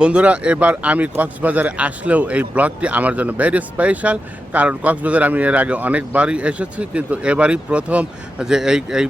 বন্ধুরা, এবার আমি কক্সবাজারে আসলেও এই ব্লগটি আমার জন্য ভেরি স্পেশাল কারণ কক্সবাজারে আমি এর আগে অনেকবারই এসেছি, কিন্তু এবারই প্রথম যে এই এই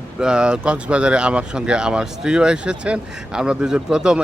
কক্সবাজারে আমার সঙ্গে আমার স্ত্রীও এসেছেন। আমরা দুজন প্রথম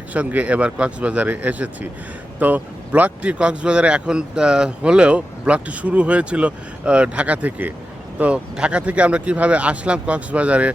একসঙ্গে এবার কক্সবাজারে এসেছি। তো ব্লগটি কক্সবাজারে এখন হলেও ব্লগটি শুরু হয়েছিল ঢাকা থেকে। তো ঢাকা থেকে আমরা কীভাবে আসলাম, কক্সবাজারে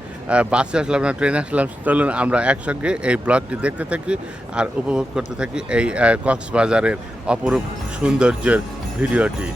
বাসে আসলাম না, ট্রেনে আসলাম, চলুন আমরা একসঙ্গে এই ব্লগটি দেখতে থাকি আর উপভোগ করতে থাকি এই কক্সবাজারের অপরূপ সৌন্দর্যের ভিডিওটি।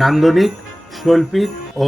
নান্দনিক, শৈল্পিক ও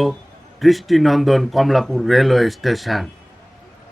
দৃষ্টিনন্দন কমলাপুর রেলওয়ে স্টেশন।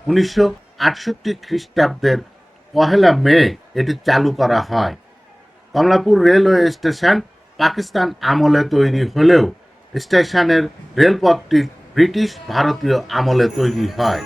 উনিশশো আটষট্টি খ্রিস্টাব্দের পহেলা মে এটি চালু করা হয়। কমলাপুর রেলওয়ে স্টেশন পাকিস্তান আমলে তৈরি হলেও স্টেশনের রেলপথটি ব্রিটিশ ভারতীয় আমলে তৈরি হয়।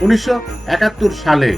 উনিশশো একাত্তর সালে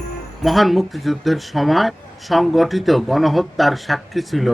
মহান মুক্তিযুদ্ধের সময় সংগঠিত গণহত্যার সাক্ষী ছিল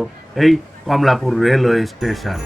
এই কমলাপুর রেলওয়ে স্টেশন।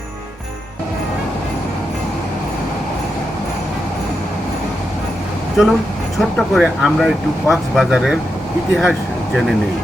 চলুন ছোট্ট করে আমরা একটু কক্সবাজারের ইতিহাস জেনে নিই।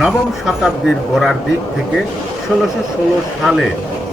নবম শতাব্দীর গোড়ার দিক থেকে ষোলোশো ষোলো সালে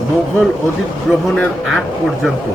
মুঘল অধিগ্রহণের আগ পর্যন্ত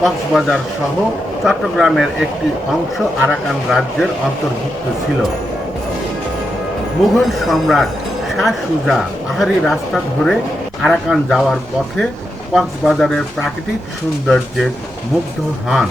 কক্সবাজার সহ চট্টগ্রামের একটি অংশ আরাকান রাজ্যের অন্তর্ভুক্ত ছিল। মুঘল সম্রাট শাহ সুজা পাহাড়ি রাস্তা ধরে আরাকান যাওয়ার পথে কক্সবাজারের প্রাকৃতিক সৌন্দর্যে মুগ্ধ হন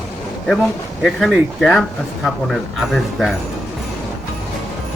এবং এখানেই ক্যাম্প স্থাপনের আদেশ দেন।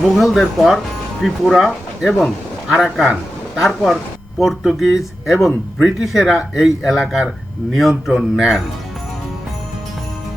মুঘলদের পর ত্রিপুরা এবং আরাকান, তারপর পর্তুগিজ এবং ব্রিটিশেরা এই এলাকার নিয়ন্ত্রণ নেন।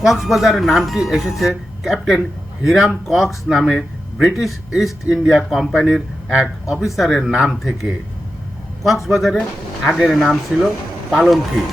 কক্সবাজারের নামটি এসেছে ক্যাপ্টেন হিরাম কক্স নামে ব্রিটিশ ইস্ট ইন্ডিয়া কোম্পানির এক অফিসারের নাম থেকে। কক্সবাজারে আগের নাম ছিল Palanki.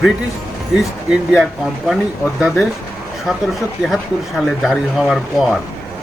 British East India company অধ্যাদেশ সতেরোশো তিয়াত্তর সালে জারি হওয়ার পর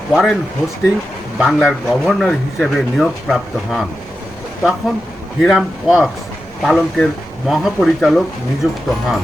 ওয়ারেন হোস্টিং বাংলার গভর্নর হিসেবে নিয়োগপ্রাপ্ত হন। তখন হিরাম কক্স পালঙ্কের মহাপরিচালক নিযুক্ত হন।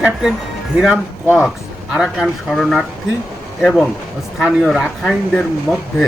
ক্যাপ্টেন হিরাম কক্স আরাকান শরণার্থী এবং স্থানীয় রাখাইনদের মধ্যে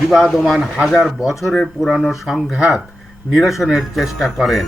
বিবাদমান হাজার বছরের পুরানো সংঘাত নিরসনের চেষ্টা করেন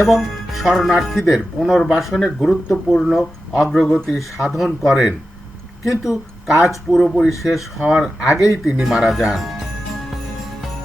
এবং শরণার্থীদের পুনর্বাসনে গুরুত্বপূর্ণ অগ্রগতি সাধন করেন। কিন্তু কাজ পুরোপুরি শেষ হওয়ার আগেই তিনি মারা যান।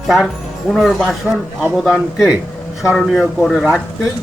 তার পুনর্বাসন অবদানকে স্মরণীয় করে রাখতেই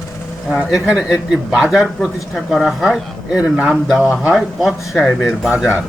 এখানে একটি বাজার প্রতিষ্ঠা করা হয়। এর নাম দেওয়া হয় কক্স সাহেবের বাজার।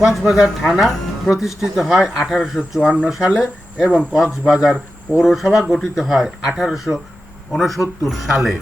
কক্সবাজার থানা প্রতিষ্ঠিত হয় আঠারোশো চুয়ান্ন সালে এবং কক্সবাজার পৌরসভা গঠিত হয় আঠারোশো উনসত্তর সালে।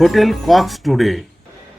Hotel Cox today.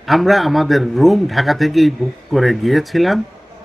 আমরা আমাদের রুম ঢাকা থেকেই বুক করে গিয়েছিলাম,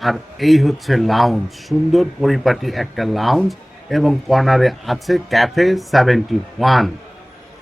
আর এই হচ্ছে লাউঞ্জ সুন্দর পরিপাটি একটা লাউঞ্জ এবং কর্নারে আছে ক্যাফে সেভেন্টি ওয়ান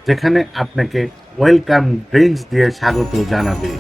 যেখানে আপনাকে ওয়েলকাম ড্রিঙ্কস দিয়ে স্বাগত জানাবে।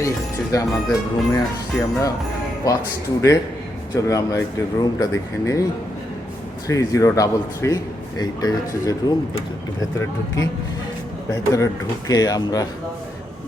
এই হচ্ছে যে আমাদের রুমে আসছি আমরা কক্স টুডে চলো আমরা একটু রুমটা দেখে নিই। থ্রি জিরো ডাবল থ্রি এইটাই হচ্ছে যে রুম একটু ভেতরে ঢুকি। ভেতরে ঢুকে আমরা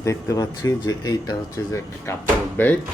দেখতে পাচ্ছি যে এইটা হচ্ছে যে একটা কাপড় বেড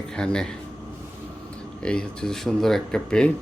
এখানে এই হচ্ছে যে সুন্দর একটা বেড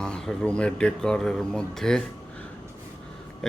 আর রুমের ডেকরের মধ্যে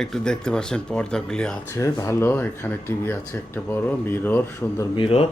একটু দেখতে পাচ্ছেন পর্দাগুলি আছে, ভালো। এখানে টিভি আছে, একটা বড় মিরর সুন্দর মিরর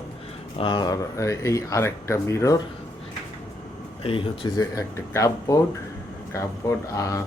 আর এই আর একটা মিরর এই হচ্ছে যে একটা কাপবোর্ড কাপবোর্ড আর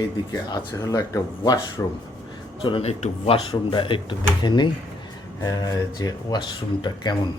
এইদিকে আছে হলো একটা ওয়াশরুম চলুন একটু ওয়াশরুমটা একটু দেখে নিই যে ওয়াশরুমটা কেমন।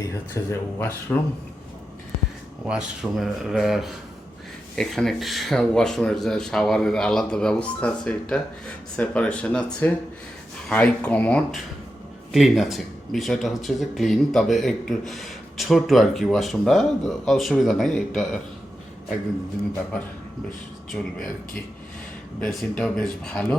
এই হচ্ছে যে ওয়াশরুম। ওয়াশরুমের এখানে একটা ওয়াশরুমের যে শাওয়ারের আলাদা ব্যবস্থা আছে, এটা সেপারেশন আছে, হাই কমড, ক্লিন আছে। বিষয়টা হচ্ছে যে ক্লিন, তবে একটু ছোট আর কি ওয়াশরুমটা, অসুবিধা নাই, এটা একদিন দুদিন ব্যাপার, বেশ চলবে আর কি। বেসিনটাও বেশ ভালো।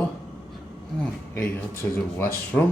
এই হচ্ছে যে ওয়াশরুম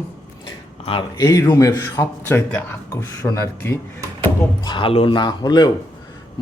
আর এই রুমের সবচাইতে আকর্ষণ আর কি, খুব ভালো না হলেও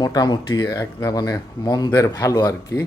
মোটামুটি একটা মানে মন্দের ভালো আর কি,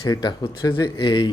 সেটা হচ্ছে যে এই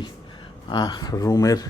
রুমের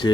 যে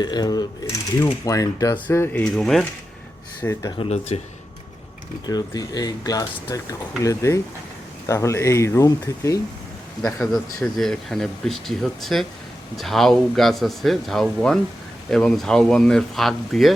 ভিউ পয়েন্ট আছে এই রুমের, সেটা হলো যে যদি এই গ্লাসটা একটু খুলে দেই, তাহলে এই রুম থেকেই দেখা যাচ্ছে যে এখানে বৃষ্টি হচ্ছে। ঝাউ গাছ আছে ঝাউবন এবং ঝাউবনের ফাঁক দিয়ে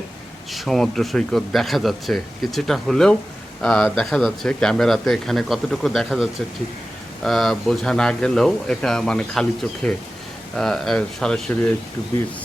সমুদ্র সৈকত দেখা যাচ্ছে। কিছুটা হলেও দেখা যাচ্ছে। ক্যামেরাতে এখানে কতটুকু দেখা যাচ্ছে ঠিক বোঝা না গেলেও এটা মানে খালি চোখে সরাসরি একটু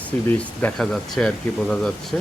সি বিচ দেখা যাচ্ছে আর কি, বোঝা যাচ্ছে।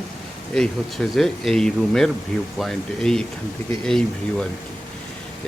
এই হচ্ছে যে এই রুমের ভিউ পয়েন্ট, এই এখান থেকে এই ভিউ আর কি।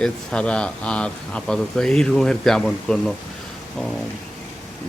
এছাড়া আর আপাতত এই রুমের তেমন কোনো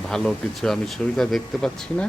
ভালো কিছু আমি সুবিধা দেখতে পাচ্ছি না।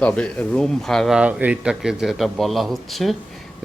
তবে রুম ভাড়া এইটাকে যেটা বলা হচ্ছে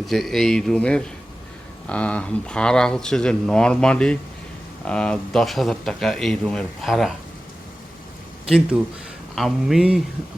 যে এই রুমের ভাড়া হচ্ছে যে নর্মালি দশ হাজার টাকা এই রুমের ভাড়া। কিন্তু আমি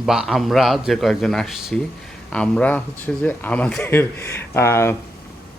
বা আমরা যে কয়েকজন আসছি, আমরা হচ্ছে যে আমাদের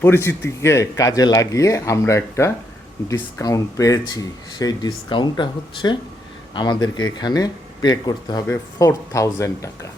পরিচিতিকে কাজে লাগিয়ে আমরা একটা ডিসকাউন্ট পেয়েছি। সেই ডিসকাউন্টটা হচ্ছে আমাদেরকে এখানে পে করতে হবে ফোর থাউজেন্ড টাকা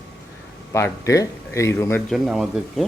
পার ডে এই রুমের জন্য আমাদেরকে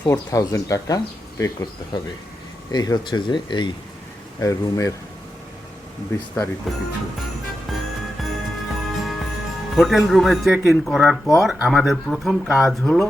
ফোর থাউজেন্ড টাকা পে করতে হবে। এই হচ্ছে যে এই রুমের বিস্তারিত কিছু। হোটেল রুমে চেক ইন করার পর আমাদের প্রথম কাজ হলো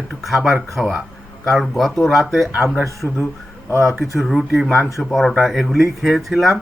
একটু খাবার খাওয়া। কারণ গত রাতে আমরা শুধু কিছু রুটি, মাংস, পরোটা এগুলিই খেয়েছিলাম।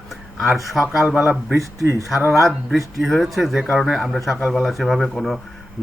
আর সকালবেলা বৃষ্টি, সারা রাত বৃষ্টি হয়েছে, যে কারণে আমরা সকালবেলা সেভাবে কোনো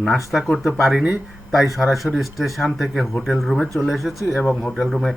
নাস্তা করতে পারিনি। তাই সরাসরি স্টেশন থেকে হোটেল রুমে চলে এসেছি এবং হোটেল রুমে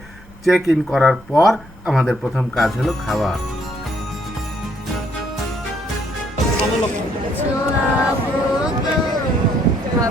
চেক ইন করার পর আমাদের প্রথম কাজ হলো খাওয়া।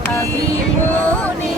ভাবি মনে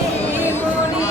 মনে